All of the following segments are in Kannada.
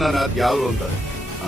ನನ್ನನ್ನ ದ್ಯಾವ್ರು ಅಂತ?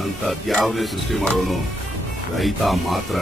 ಅಂತ ದ್ಯಾವ್ರೇ ಸೃಷ್ಟಿ ಮಾಡೋನು ರೈತ ಮಾತ್ರ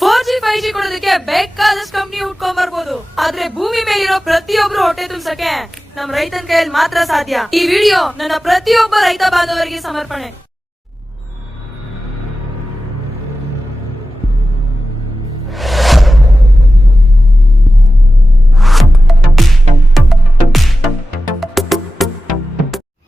ಫೋರ್ ಜಿ ಫೈವ್ ಜಿ ಕೊಡೋದಕ್ಕೆ ಬೇಕಾದಷ್ಟು ಕಂಪ್ನಿ ಹುಟ್ಕೊಂಡ್ ಬರ್ಬೋದು ಆದ್ರೆ ಭೂಮಿ ಮೇಲಿರೋ ಪ್ರತಿಯೊಬ್ರು ಹೊಟ್ಟೆ ತುಂಬಸಕ್ಕೆ ನಮ್ ರೈತನ ಕೈಯಲ್ಲಿ ಮಾತ್ರ ಸಾಧ್ಯ. ಈ ವಿಡಿಯೋ ನನ್ನ ಪ್ರತಿಯೊಬ್ಬ ರೈತ ಬಾಂಧವರಿಗೆ ಸಮರ್ಪಣೆ.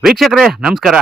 ವೀಕ್ಷಕರೇ, ನಮಸ್ಕಾರ.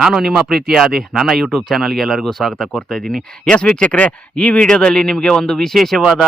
ನಾನು ನಿಮ್ಮ ಪ್ರೀತಿಯ ಆದಿ, ನನ್ನ ಯೂಟ್ಯೂಬ್ ಚಾನಲ್ಗೆ ಎಲ್ಲರಿಗೂ ಸ್ವಾಗತ ಕೋರ್ತಾ ಇದ್ದೀನಿ. ಎಸ್ ವೀಕ್ಷಕರೇ, ಈ ವಿಡಿಯೋದಲ್ಲಿ ನಿಮಗೆ ಒಂದು ವಿಶೇಷವಾದ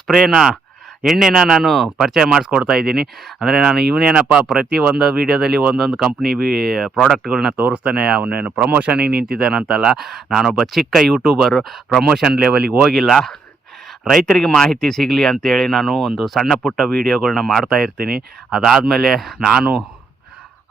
ಸ್ಪ್ರೇನ, ಎಣ್ಣೆನ ನಾನು ಪರಿಚಯ ಮಾಡಿಸ್ಕೊಡ್ತಾ ಇದ್ದೀನಿ. ಅಂದರೆ ನಾನು ಇವನೇನಪ್ಪ, ಪ್ರತಿ ಒಂದು ವೀಡಿಯೋದಲ್ಲಿ ಒಂದೊಂದು ಕಂಪ್ನಿ ವಿ ಪ್ರಾಡಕ್ಟ್ಗಳನ್ನ ತೋರಿಸ್ತಾನೆ, ಅವನೇನು ಪ್ರಮೋಷನಿಗೆ ನಿಂತಿದ್ದಾನಂತಲ್ಲ, ನಾನೊಬ್ಬ ಚಿಕ್ಕ ಯೂಟ್ಯೂಬರು ಪ್ರಮೋಷನ್ ಲೆವೆಲಿಗೆ ಹೋಗಿಲ್ಲ. ರೈತರಿಗೆ ಮಾಹಿತಿ ಸಿಗಲಿ ಅಂತೇಳಿ ನಾನು ಒಂದು ಸಣ್ಣ ಪುಟ್ಟ ವೀಡಿಯೋಗಳನ್ನ ಮಾಡ್ತಾ ಇರ್ತೀನಿ. ಅದಾದಮೇಲೆ ನಾನು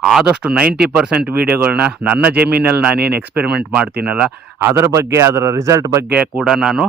ಆದಷ್ಟು ನೈಂಟಿ ಪರ್ಸೆಂಟ್ ವೀಡಿಯೋಗಳನ್ನ ನನ್ನ ಜಮೀನಲ್ಲಿ ನಾನೇನು ಎಕ್ಸ್ಪೆರಿಮೆಂಟ್ ಮಾಡ್ತೀನಲ್ಲ, ಅದರ ಬಗ್ಗೆ, ಅದರ ರಿಸಲ್ಟ್ ಬಗ್ಗೆ ಕೂಡ ನಾನು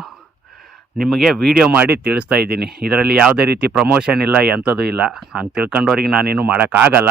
ನಿಮಗೆ ವಿಡಿಯೋ ಮಾಡಿ ತಿಳಿಸ್ತಾ ಇದ್ದೀನಿ. ಇದರಲ್ಲಿ ಯಾವುದೇ ರೀತಿ ಪ್ರಮೋಷನ್ ಇಲ್ಲ, ಎಂಥದ್ದು ಇಲ್ಲ. ಹಂಗೆ ತಿಳ್ಕೊಂಡವ್ರಿಗೆ ನಾನೇನು ಮಾಡೋಕ್ಕಾಗಲ್ಲ.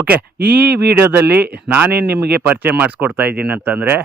ಓಕೆ ಈ ವಿಡಿಯೋದಲ್ಲಿ ನಾನೇನು ನಿಮಗೆ ಪರಿಚಯ ಮಾಡಿಸ್ಕೊಡ್ತಾ ಇದ್ದೀನಿ ಅಂತಂದರೆ,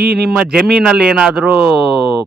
ಈ ನಿಮ್ಮ ಜಮೀನಲ್ಲಿ ಏನಾದರೂ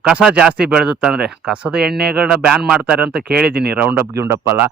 ಕಸ ಜಾಸ್ತಿ ಬೆಳೆದುತ್ತಂದರೆ ಕಸದ ಎಣ್ಣೆಗಳನ್ನ ಬ್ಯಾನ್ ಮಾಡ್ತಾರೆ ಅಂತ ಕೇಳಿದ್ದೀನಿ ರೌಂಡ್ ಅಪ್ ಗಿೌಂಡಪ್ ಅಲ್ಲ.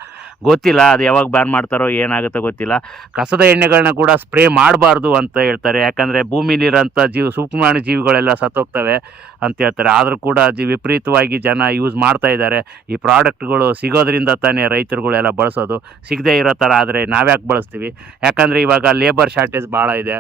ಗೊತ್ತಿಲ್ಲ ಅದು ಯಾವಾಗ ಬ್ಯಾನ್ ಮಾಡ್ತಾರೋ, ಏನಾಗುತ್ತೋ ಗೊತ್ತಿಲ್ಲ. ಕಸದ ಎಣ್ಣೆಗಳನ್ನ ಕೂಡ ಸ್ಪ್ರೇ ಮಾಡಬಾರ್ದು ಅಂತ ಹೇಳ್ತಾರೆ. ಯಾಕಂದರೆ ಭೂಮಿಲಿರೋಂಥ ಜೀವ, ಸೂಕ್ಷ್ಮಾಣು ಜೀವಿಗಳೆಲ್ಲ ಸತ್ತೋಗ್ತವೆ ಅಂತ ಹೇಳ್ತಾರೆ. ಆದರೂ ಕೂಡ ಜಿ, ವಿಪರೀತವಾಗಿ ಜನ ಯೂಸ್ ಮಾಡ್ತಾ ಇದ್ದಾರೆ. ಈ ಪ್ರಾಡಕ್ಟ್ಗಳು ಸಿಗೋದ್ರಿಂದ ತಾನೇ ರೈತರುಗಳೆಲ್ಲ ಬಳಸೋದು. ಸಿಗದೇ ಇರೋ ಥರ ಆದರೆ ನಾವ್ಯಾಕೆ ಬಳಸ್ತೀವಿ? ಯಾಕಂದರೆ ಇವಾಗ ಲೇಬರ್ ಶಾರ್ಟೇಜ್ ಭಾಳ ಇದೆ.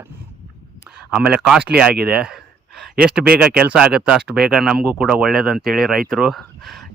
ಆಮೇಲೆ ಕಾಸ್ಟ್ಲಿ ಆಗಿದೆ. ಎಷ್ಟು ಬೇಗ ಕೆಲಸ ಆಗುತ್ತೆ ಅಷ್ಟು ಬೇಗ ನಮಗೂ ಕೂಡ ಒಳ್ಳೇದಂತೇಳಿ ರೈತರು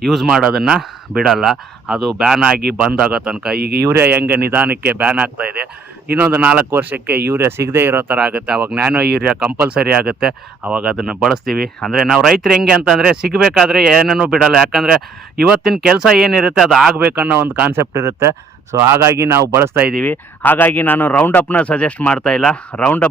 ಯೂಸ್ ಮಾಡೋದನ್ನು ಬಿಡಲ್ಲ. ಅದು ಬ್ಯಾನ್ ಆಗಿ ಬಂದ್ ಆಗೋ ತನಕ. ಈಗ ಯೂರಿಯಾ ಹೆಂಗೆ ನಿಧಾನಕ್ಕೆ ಬ್ಯಾನ್ ಆಗ್ತಾ ಇದೆ. ಇನ್ನೊಂದು ನಾಲ್ಕು ವರ್ಷಕ್ಕೆ ಯೂರಿಯಾ ಸಿಗದೇ ಇರೋ ಥರ ಆಗುತ್ತೆ. ಅವಾಗ ನ್ಯಾನೋ ಯೂರಿಯಾ ಕಂಪಲ್ಸರಿ ಆಗುತ್ತೆ. ಅವಾಗ ಅದನ್ನು ಬಳಸ್ತೀವಿ. ಅಂದರೆ ನಾವು ರೈತರು ಹೆಂಗೆ ಅಂತಂದರೆ ಸಿಗಬೇಕಾದ್ರೆ ಏನೇನೂ ಬಿಡಲ್ಲ. ಯಾಕಂದರೆ ಇವತ್ತಿನ ಕೆಲಸ ಏನಿರುತ್ತೆ ಅದು ಆಗಬೇಕನ್ನೋ ಒಂದು ಕಾನ್ಸೆಪ್ಟ್ ಇರುತ್ತೆ. ಸೊ ಹಾಗಾಗಿ ನಾವು ಬಳಸ್ತಾ ಇದ್ದೀವಿ. ಹಾಗಾಗಿ ನಾನು ರೌಂಡ್ ಅಪ್ನ ಸಜೆಸ್ಟ್ ಮಾಡ್ತಾ ಇಲ್ಲ.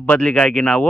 ಬದಲಿಗಾಗಿ ನಾವು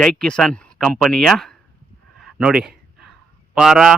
ಜೈ ಕಿಸಾನ್ ಕಂಪನಿಯ ನೋಡಿ ಪಾರಾ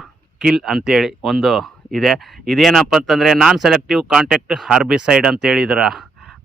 ಕಿಲ್ ಅಂತೇಳಿ ಒಂದು ಇದೆ. ಇದೇನಪ್ಪ ಅಂತಂದರೆ ನಾನ್ ಸೆಲೆಕ್ಟಿವ್ ಕಾಂಟ್ಯಾಕ್ಟ್ ಹಾರ್ಬಿಸೈಡ್ ಅಂತೇಳಿ ಇದರ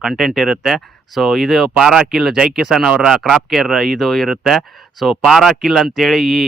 ಕಂಟೆಂಟ್ ಇರುತ್ತೆ. ಸೊ ಇದು ಪಾರಾ ಕಿಲ್ ಜೈ ಕಿಸಾನ್ ಅವರ ಕ್ರಾಪ್ ಕೇರ್ ಇದು ಇರುತ್ತೆ. ಸೊ ಪಾರಾ ಕಿಲ್ ಅಂತೇಳಿ ಈ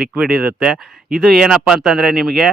ಲಿಕ್ವಿಡ್ ಇರುತ್ತೆ. ಇದು ಏನಪ್ಪ ಅಂತಂದರೆ ನಿಮಗೆ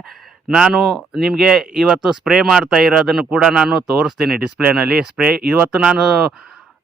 ನಾನು ನಿಮಗೆ ಇವತ್ತು ಸ್ಪ್ರೇ ಮಾಡ್ತಾ ಇರೋದನ್ನು ಕೂಡ ನಾನು ತೋರಿಸ್ತೀನಿ ಡಿಸ್ಪ್ಲೇನಲ್ಲಿ ಸ್ಪ್ರೇ ಇವತ್ತು ನಾನು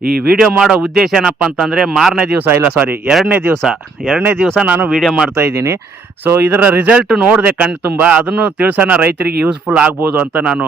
ಈ ವಿಡಿಯೋ ಮಾಡೋ ಉದ್ದೇಶ ಏನಪ್ಪ ಅಂತಂದರೆ ಮಾರನೇ ದಿವಸ, ಇಲ್ಲ ಸಾರಿ ಎರಡನೇ ದಿವಸ ಎರಡನೇ ದಿವಸ ನಾನು ವಿಡಿಯೋ ಮಾಡ್ತಾ ಇದ್ದೀನಿ. ಸೊ ಇದರ ರಿಸಲ್ಟ್ ನೋಡಿದೆ ಕಣ್ಣು ತುಂಬ, ಅದನ್ನು ತಿಳಿಸೋಣ ರೈತರಿಗೆ ಯೂಸ್ಫುಲ್ ಆಗ್ಬೋದು ಅಂತ ನಾನು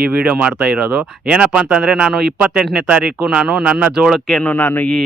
ಈ ವಿಡಿಯೋ ಮಾಡ್ತಾ ಇರೋದು. ಏನಪ್ಪ ಅಂತಂದರೆ ನಾನು ಇಪ್ಪತ್ತೆಂಟನೇ ತಾರೀಕು ನಾನು ನನ್ನ ಜೋಳಕ್ಕೇನು ನಾನು ಈ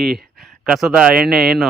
ಕಸದ ಎಣ್ಣೆ ಏನು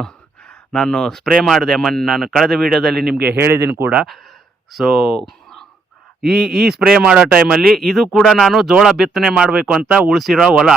ನಾನು ಸ್ಪ್ರೇ ಮಾಡಿದೆ. ಮನ್, ನಾನು ಕಳೆದ ವಿಡಿಯೋದಲ್ಲಿ ನಿಮಗೆ ಹೇಳಿದ್ದೀನಿ ಕೂಡ. ಸೊ ಈ ಈ ಸ್ಪ್ರೇ ಮಾಡೋ ಟೈಮಲ್ಲಿ ಇದು ಕೂಡ ನಾನು ಜೋಳ ಬಿತ್ತನೆ ಮಾಡಬೇಕು ಅಂತ ಉಳಿಸಿರೋ ಹೊಲ.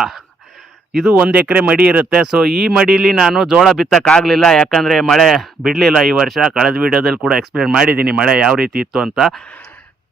ಇದು ಒಂದು ಎಕರೆ ಮಡಿ ಇರುತ್ತೆ. ಸೊ ಈ ಮಡಿಲಿ ನಾನು ಜೋಳ ಬಿತ್ತಕ್ಕಾಗಲಿಲ್ಲ. ಯಾಕಂದರೆ ಮಳೆ ಬಿಡಲಿಲ್ಲ ಈ ವರ್ಷ. ಕಳೆದ ವೀಡಿಯೋದಲ್ಲಿ ಕೂಡ ಎಕ್ಸ್ಪ್ಲೇನ್ ಮಾಡಿದ್ದೀನಿ ಮಳೆ ಯಾವ ರೀತಿ ಇತ್ತು ಅಂತ.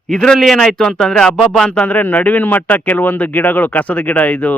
ಇದರಲ್ಲಿ ಏನಾಯಿತು ಅಂತಂದರೆ, ಹಬ್ಬಬ್ಬ ಅಂತಂದರೆ ನಡುವಿನ ಮಟ್ಟ ಕೆಲವೊಂದು ಗಿಡಗಳು, ಕಸದ ಗಿಡ ಇದು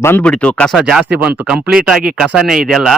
ಬಂದುಬಿಡ್ತು. ಕಸ ಜಾಸ್ತಿ ಬಂತು. ಕಂಪ್ಲೀಟಾಗಿ ಕಸನೇ ಇದೆಲ್ಲ.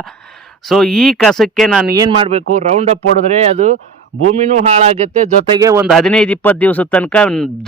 ಸೊ ಈ ಕಸಕ್ಕೆ ನಾನು ಏನು ಮಾಡಬೇಕು? ರೌಂಡಪ್ ಹೊಡೆದ್ರೆ ಅದು ಭೂಮಿನೂ ಹಾಳಾಗುತ್ತೆ, ಜೊತೆಗೆ ಒಂದು ಹದಿನೈದು ಇಪ್ಪತ್ತು ದಿವಸ ತನಕ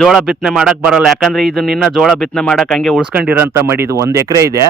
ಜೋಳ ಬಿತ್ತನೆ ಮಾಡೋಕ್ಕೆ ಬರೋಲ್ಲ. ಯಾಕಂದರೆ ಇದು ನಿನ್ನ ಜೋಳ ಬಿತ್ತನೆ ಮಾಡೋಕೆ ಹಂಗೆ ಉಳ್ಸ್ಕೊಂಡಿರೋಂಥ ಮಡಿ ಇದು, ಒಂದು ಎಕರೆ ಇದೆ.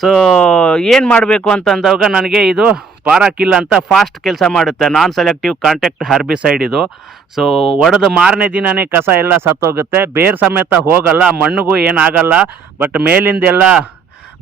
ಸೊ ಏನು ಮಾಡಬೇಕು ಅಂತಂದಾಗ ನನಗೆ ಇದು ಪಾರಾಕಿಲ್ಲ ಅಂತ ಫಾಸ್ಟ್ ಕೆಲಸ ಮಾಡುತ್ತೆ. ನಾನ್ ಸೆಲೆಕ್ಟಿವ್ ಕಾಂಟ್ಯಾಕ್ಟ್ ಹರ್ಬಿಸೈಡ್ ಇದು. ಸೊ ಒಡೆದು ಮಾರನೇ ದಿನವೇ ಕಸ ಎಲ್ಲ ಸತ್ತೋಗುತ್ತೆ. ಬೇರ್ ಸಮೇತ ಹೋಗಲ್ಲ, ಮಣ್ಣಿಗೂ ಏನಾಗಲ್ಲ ಬಟ್ ಮೇಲಿಂದೆಲ್ಲ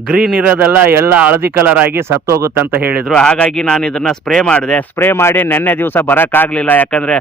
ಗ್ರೀನ್ ಇರೋದೆಲ್ಲ ಎಲ್ಲ ಹಳದಿ ಕಲರ್ ಆಗಿ ಸತ್ತೋಗುತ್ತೆ ಅಂತ ಹೇಳಿದರು. ಹಾಗಾಗಿ ನಾನು ಇದನ್ನು ಸ್ಪ್ರೇ ಮಾಡಿದೆ. ಸ್ಪ್ರೇ ಮಾಡಿ ನೆನ್ನೆ ದಿವಸ ಬರೋಕ್ಕಾಗಲಿಲ್ಲ. ಯಾಕಂದರೆ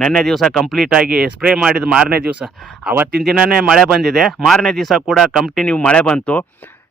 ನೆನ್ನೆ ದಿವಸ ಕಂಪ್ಲೀಟಾಗಿ ಸ್ಪ್ರೇ ಮಾಡಿದ ಮಾರನೇ ದಿವಸ. ಅವತ್ತಿನ ದಿನವೇ ಮಳೆ ಬಂದಿದೆ. ಮಾರನೇ ದಿವಸ ಕೂಡ ಕಂಟಿನ್ಯೂ ಮಳೆ ಬಂತು.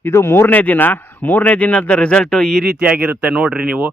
ಇದು ಮೂರನೇ ದಿನ. ಮೂರನೇ ದಿನದ ರಿಸಲ್ಟು ಈ ರೀತಿಯಾಗಿರುತ್ತೆ ನೋಡಿರಿ ನೀವು.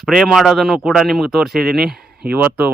ಸ್ಪ್ರೇ ಮಾಡೋದನ್ನು ಕೂಡ ನಿಮಗೆ ತೋರಿಸಿದ್ದೀನಿ. ಇವತ್ತು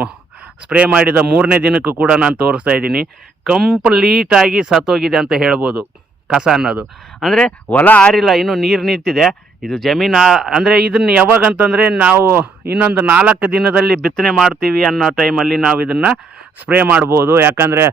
ಸ್ಪ್ರೇ ಮಾಡಿದ ಮೂರನೇ ದಿನಕ್ಕೂ ಕೂಡ ನಾನು ತೋರಿಸ್ತಾ ಇದ್ದೀನಿ. ಕಂಪ್ಲೀಟಾಗಿ ಸತ್ತೋಗಿದೆ ಅಂತ ಹೇಳ್ಬೋದು. ಕಸ ಅನ್ನೋದು. ಅಂದರೆ ಹೊಲ ಆರಿಲ್ಲ, ಇನ್ನೂ ನೀರು ನಿಂತಿದೆ. ಇದು ಜಮೀನು ಅಂದರೆ ಇದನ್ನು ಯಾವಾಗಂತಂದರೆ ನಾವು ಇನ್ನೊಂದು ನಾಲ್ಕು ದಿನದಲ್ಲಿ ಬಿತ್ತನೆ ಮಾಡ್ತೀವಿ ಅನ್ನೋ ಟೈಮಲ್ಲಿ ನಾವು ಇದನ್ನು ಸ್ಪ್ರೇ ಮಾಡ್ಬೋದು. ಯಾಕಂದರೆ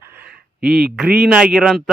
ಈ ಗ್ರೀನ್ ಆಗಿರೋಂಥ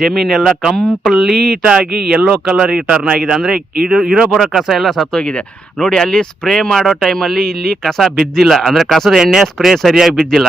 ಜಮೀನೆಲ್ಲ ಕಂಪ್ಲೀಟಾಗಿ ಯೆಲ್ಲೋ ಕಲರಿಗೆ ಟರ್ನ್ ಆಗಿದೆ. ಅಂದರೆ ಇರೋ ಇರೋ ಬರೋ ಕಸ ಎಲ್ಲ ಸತ್ತೋಗಿದೆ. ನೋಡಿ, ಅಲ್ಲಿ ಸ್ಪ್ರೇ ಮಾಡೋ ಟೈಮಲ್ಲಿ ಇಲ್ಲಿ ಕಸ ಬಿದ್ದಿಲ್ಲ. ಅಂದರೆ ಕಸದ ಎಣ್ಣೆ ಸ್ಪ್ರೇ ಸರಿಯಾಗಿ ಬಿದ್ದಿಲ್ಲ.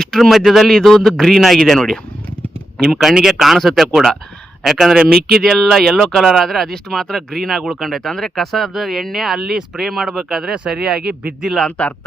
ಇಷ್ಟ್ರ ಮಧ್ಯದಲ್ಲಿ ಇದು ಒಂದು ಗ್ರೀನ್ ಆಗಿದೆ ನೋಡಿ. ನಿಮ್ಮ ಕಣ್ಣಿಗೆ ಕಾಣಿಸುತ್ತೆ ಕೂಡ. ಯಾಕಂದರೆ ಮಿಕ್ಕಿದೆಲ್ಲ ಯೆಲ್ಲೋ ಕಲರ್ ಆದರೆ ಅದಿಷ್ಟು ಮಾತ್ರ ಗ್ರೀನಾಗಿ ಉಳ್ಕೊಂಡೈತೆ. ಅಂದರೆ ಕಸದ ಎಣ್ಣೆ ಅಲ್ಲಿ ಸ್ಪ್ರೇ ಮಾಡಬೇಕಾದ್ರೆ ಸರಿಯಾಗಿ ಬಿದ್ದಿಲ್ಲ ಅಂತ ಅರ್ಥ.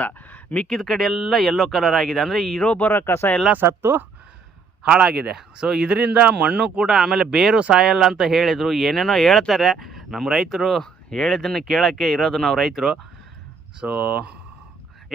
ಮಿಕ್ಕಿದ ಕಡೆ ಎಲ್ಲ ಯೆಲ್ಲೋ ಕಲರ್ ಆಗಿದೆ. ಅಂದರೆ ಇರೋ ಬರೋ ಕಸ ಎಲ್ಲ ಸತ್ತು ಹಾಳಾಗಿದೆ. ಸೊ ಇದರಿಂದ ಮಣ್ಣು ಕೂಡ ಆಮೇಲೆ ಬೇರು ಸಾಯಲ್ಲ ಅಂತ ಹೇಳಿದರು. ಏನೇನೋ ಹೇಳ್ತಾರೆ. ನಮ್ಮ ರೈತರು ಹೇಳಿದ್ದನ್ನು ಕೇಳೋಕ್ಕೆ ಇರೋದು ನಾವು ರೈತರು. ಸೊ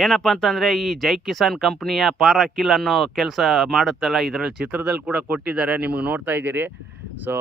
ಏನಪ್ಪ ಅಂತಂದರೆ ಈ ಜೈ ಕಿಸಾನ್ ಕಂಪ್ನಿಯ ಪಾರಾಕಿಲ್ ಅನ್ನೋ ಕೆಲಸ ಮಾಡುತ್ತಲ್ಲ, ಇದರಲ್ಲಿ ಚಿತ್ರದಲ್ಲಿ ಕೂಡ ಕೊಟ್ಟಿದ್ದಾರೆ. ನಿಮಗೆ ನೋಡ್ತಾ ಇದ್ದೀರಿ. ಸೊ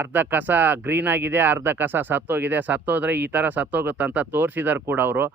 ಅರ್ಧ ಕಸ ಗ್ರೀನ್ ಆಗಿದೆ, ಅರ್ಧ ಕಸ ಸತ್ತೋಗಿದೆ. ಸತ್ತೋದ್ರೆ ಈ ಥರ ಸತ್ತೋಗುತ್ತಂತ ತೋರಿಸಿದ್ದಾರೆ ಕೂಡ ಅವರು.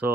ಸೊ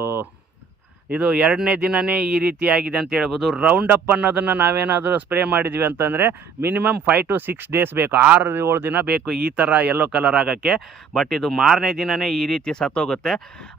ಇದು ಎರಡನೇ ದಿನವೇ ಈ ರೀತಿ ಆಗಿದೆ ಅಂತ ಹೇಳ್ಬೋದು. ರೌಂಡ್ ಅಪ್ ಅನ್ನೋದನ್ನು ನಾವೇನಾದರೂ ಸ್ಪ್ರೇ ಮಾಡಿದ್ವಿ ಅಂತಂದರೆ minimum five to six days ಬೇಕು. ಆರು, ಏಳು ದಿನ ಬೇಕು ಈ ಥರ ಯೆಲ್ಲೋ ಕಲರ್ ಆಗೋಕ್ಕೆ. ಬಟ್ ಇದು ಮಾರನೇ ದಿನವೇ ಈ ರೀತಿ ಸತ್ತೋಗುತ್ತೆ.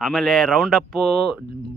ಆಮೇಲೆ ರೌಂಡ್ ಅಪ್ಪು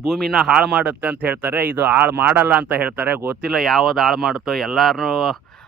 ಭೂಮಿನ ಹಾಳು ಮಾಡುತ್ತೆ ಅಂತ ಹೇಳ್ತಾರೆ. ಇದು ಹಾಳು ಮಾಡಲ್ಲ ಅಂತ ಹೇಳ್ತಾರೆ. ಗೊತ್ತಿಲ್ಲ ಯಾವುದು ಹಾಳು ಮಾಡುತ್ತೋ. ಎಲ್ಲರೂ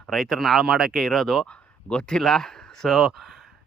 ರೈತರನ್ನ ಹಾಳು ಮಾಡೋಕ್ಕೆ ಇರೋದು ಗೊತ್ತಿಲ್ಲ. ಸೊ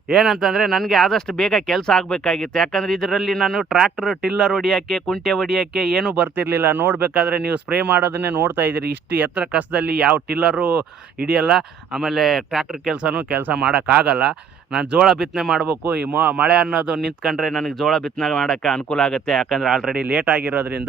ಏನಂತಂದರೆ ನನಗೆ ಆದಷ್ಟು ಬೇಗ ಕೆಲಸ ಆಗಬೇಕಾಗಿತ್ತು. ಯಾಕಂದರೆ ಇದರಲ್ಲಿ ನಾನು ಟ್ರ್ಯಾಕ್ಟರ್ ಟಿಲ್ಲರ್ ಹೊಡಿಯೋಕ್ಕೆ, ಕುಂಟೆ ಹೊಡಿಯೋಕ್ಕೆ ಏನೂ ಬರ್ತಿರ್ಲಿಲ್ಲ. ನೋಡಬೇಕಾದ್ರೆ ನೀವು ಸ್ಪ್ರೇ ಮಾಡೋದನ್ನೇ ನೋಡ್ತಾ ಇದ್ದೀರಿ. ಇಷ್ಟು ಎತ್ತರ ಕಸದಲ್ಲಿ ಯಾವ ಟಿಲ್ಲರು ಹಿಡಿಯಲ್ಲ. ಆಮೇಲೆ ಟ್ರ್ಯಾಕ್ಟ್ರ್ ಕೆಲಸನೂ ಕೆಲಸ ಮಾಡೋಕ್ಕಾಗಲ್ಲ. ನಾನು ಜೋಳ ಬಿತ್ತನೆ ಮಾಡಬೇಕು. ಈ ಮಳೆ ಅನ್ನೋದು ನಿಂತ್ಕೊಂಡ್ರೆ ನನಗೆ ಜೋಳ ಬಿತ್ತನೆ ಮಾಡೋಕ್ಕೆ ಅನುಕೂಲ ಆಗುತ್ತೆ. ಯಾಕಂದರೆ ಆಲ್ರೆಡಿ ಲೇಟ್ ಆಗಿರೋದ್ರಿಂದ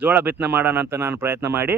ಜೋಳ ಬಿತ್ತನೆ ಮಾಡೋಣ ಅಂತ ನಾನು ಪ್ರಯತ್ನ ಮಾಡಿ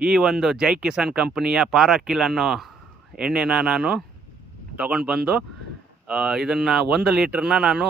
ಈ ಒಂದು ಜೈ ಕಿಸಾನ್ ಕಂಪ್ನಿಯ ಪಾರಾಕಿಲ್ ಅನ್ನೋ ಎಣ್ಣೆನ ನಾನು ತೊಗೊಂಡು ಬಂದು ಇದನ್ನು ಒಂದು ಲೀಟ್ರನ್ನ ನಾನು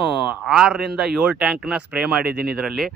ಆರರಿಂದ ಏಳು ಟ್ಯಾಂಕ್ನ ಸ್ಪ್ರೇ ಮಾಡಿದ್ದೀನಿ ಇದರಲ್ಲಿ.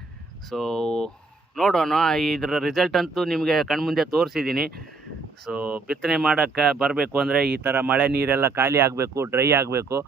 ಸೊ ನೋಡೋಣ, ಇದರ ರಿಸಲ್ಟ್ ಅಂತೂ ನಿಮಗೆ ಕಣ್ಮುಂದೆ ತೋರಿಸಿದ್ದೀನಿ. ಸೊ ಬಿತ್ತನೆ ಮಾಡೋಕ್ಕೆ ಬರಬೇಕು ಅಂದರೆ ಈ ಥರ ಮಳೆ ನೀರೆಲ್ಲ ಖಾಲಿ ಆಗಬೇಕು ಡ್ರೈ ಆಗಬೇಕು.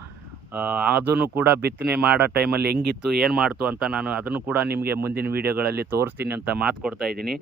ಅದನ್ನು ಕೂಡ ಬಿತ್ತನೆ ಮಾಡೋ ಟೈಮಲ್ಲಿ ಹೆಂಗಿತ್ತು, ಏನು ಮಾಡ್ತು ಅಂತ ನಾನು ಅದನ್ನು ಕೂಡ ನಿಮಗೆ ಮುಂದಿನ ವೀಡಿಯೋಗಳಲ್ಲಿ ತೋರಿಸ್ತೀನಿ ಅಂತ ಮಾತು ಕೊಡ್ತಾ ಇದ್ದೀನಿ.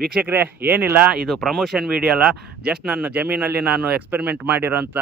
ವೀಕ್ಷಕರೇ, ಏನಿಲ್ಲ, ಇದು ಪ್ರಮೋಷನ್ ವೀಡಿಯೋ ಅಲ್ಲ. ಜಸ್ಟ್ ನನ್ನ ಜಮೀನಲ್ಲಿ ನಾನು ಎಕ್ಸ್ಪೆರಿಮೆಂಟ್ ಮಾಡಿರೋಂಥ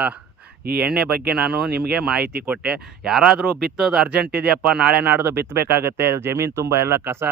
ಈ ಎಣ್ಣೆ ಬಗ್ಗೆ ನಾನು ನಿಮಗೆ ಮಾಹಿತಿ ಕೊಟ್ಟೆ. ಯಾರಾದರೂ ಬಿತ್ತೋದು ಅರ್ಜೆಂಟ್ ಇದೆಯಪ್ಪ, ನಾಳೆ ನಾಡ್ದು ಬಿತ್ತಬೇಕಾಗತ್ತೆ ಜಮೀನು ತುಂಬ ಎಲ್ಲ ಕಸ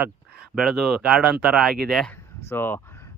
ಬೆಳೆದು ಗಾರ್ಡನ್ ಥರ ಆಗಿದೆ. ಸೊ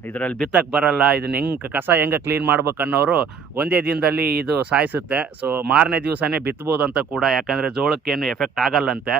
ಇದರಲ್ಲಿ ಬಿತ್ತಕ್ಕೆ ಬರಲ್ಲ ಇದನ್ನ ಹೆಂಗೆ ಕಸ ಹೆಂಗೆ ಕ್ಲೀನ್ ಮಾಡ್ಬೇಕು ಅನ್ನೋರು ಒಂದೇ ದಿನದಲ್ಲಿ ಇದು ಸಾಯಿಸುತ್ತೆ. ಸೊ ಮಾರನೇ ದಿವಸನೇ ಬಿತ್ಬೋದು ಅಂತ ಕೂಡ ಯಾಕಂದರೆ ಜೋಳಕ್ಕೇನು ಎಫೆಕ್ಟ್ ಆಗಲ್ಲಂತೆ.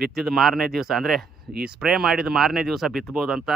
ಬಿತ್ತಿದ ಮಾರನೇ ದಿವಸ, ಅಂದರೆ ಈ ಸ್ಪ್ರೇ ಮಾಡಿದ ಮಾರನೇ ದಿವಸ ಬಿತ್ಬೋದು ಅಂತ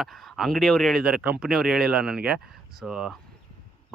ಅಂಗಡಿಯವ್ರು ಹೇಳಿದ್ದಾರೆ ಕಂಪ್ನಿಯವ್ರು ಹೇಳಿಲ್ಲ ನನಗೆ. ಸೊ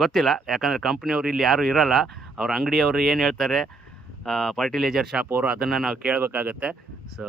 ಗೊತ್ತಿಲ್ಲ, ಯಾಕಂದರೆ ಕಂಪ್ನಿಯವ್ರು ಇಲ್ಲಿ ಯಾರೂ ಇರಲ್ಲ. ಅವ್ರ ಅಂಗಡಿಯವರು ಏನು ಹೇಳ್ತಾರೆ ಫರ್ಟಿಲೈಜರ್ ಶಾಪ್ ಅವರು ಅದನ್ನು ನಾವು ಕೇಳಬೇಕಾಗತ್ತೆ. ಸೊ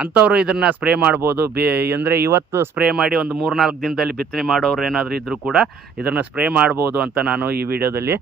ಅಂಥವ್ರು ಇದನ್ನು ಸ್ಪ್ರೇ ಮಾಡ್ಬೋದು. ಬಿ, ಅಂದರೆ ಇವತ್ತು ಸ್ಪ್ರೇ ಮಾಡಿ ಒಂದು ಮೂರ್ನಾಲ್ಕು ದಿನದಲ್ಲಿ ಬಿತ್ತನೆ ಮಾಡೋರು ಏನಾದರೂ ಇದ್ದರೂ ಕೂಡ ಇದನ್ನು ಸ್ಪ್ರೇ ಮಾಡ್ಬೋದು ಅಂತ ನಾನು ಈ ವಿಡಿಯೋದಲ್ಲಿ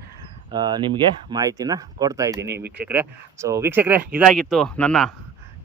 ನಿಮಗೆ ಮಾಹಿತಿನ ಕೊಡ್ತಾ ಇದ್ದೀನಿ ವೀಕ್ಷಕರೇ. ಸೊ ವೀಕ್ಷಕರೇ, ಇದಾಗಿತ್ತು ನನ್ನ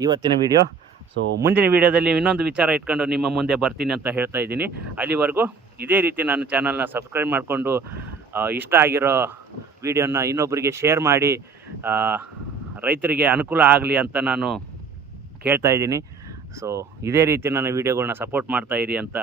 ಇವತ್ತಿನ ವಿಡಿಯೋ. ಸೊ ಮುಂದಿನ ವಿಡಿಯೋದಲ್ಲಿ ಇನ್ನೊಂದು ವಿಚಾರ ಇಟ್ಕೊಂಡು ನಿಮ್ಮ ಮುಂದೆ ಬರ್ತೀನಿ ಅಂತ ಹೇಳ್ತಾ ಇದ್ದೀನಿ. ಅಲ್ಲಿವರೆಗೂ ಇದೇ ರೀತಿ ನನ್ನ ಚಾನಲ್ನ ಸಬ್ಸ್ಕ್ರೈಬ್ ಮಾಡಿಕೊಂಡು ಇಷ್ಟ ಆಗಿರೋ ವಿಡಿಯೋನ ಇನ್ನೊಬ್ಬರಿಗೆ ಶೇರ್ ಮಾಡಿ ರೈತರಿಗೆ ಅನುಕೂಲ ಆಗಲಿ ಅಂತ ನಾನು ಕೇಳ್ತಾ ಇದ್ದೀನಿ. ಸೊ ಇದೇ ರೀತಿ ನನ್ನ ವೀಡಿಯೋಗಳನ್ನ ಸಪೋರ್ಟ್ ಮಾಡ್ತಾ ಇರಿ ಅಂತ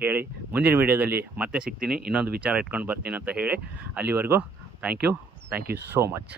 ಕೇಳಿ ಮುಂದಿನ ವೀಡಿಯೋದಲ್ಲಿ ಮತ್ತೆ ಸಿಗ್ತೀನಿ. ಇನ್ನೊಂದು ವಿಚಾರ ಇಟ್ಕೊಂಡು ಬರ್ತೀನಿ ಅಂತ ಹೇಳಿ. ಅಲ್ಲಿವರೆಗೂ thank you thank you so much